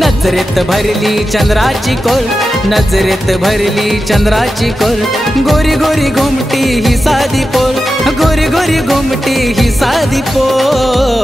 नजरेत भरली चंद्राची कोल नजरेत भरली चंद्राची कोल. गोरी गोरी घुमटी ही साधी पोल गोरी गोरी घुमटी ही साधी पोल.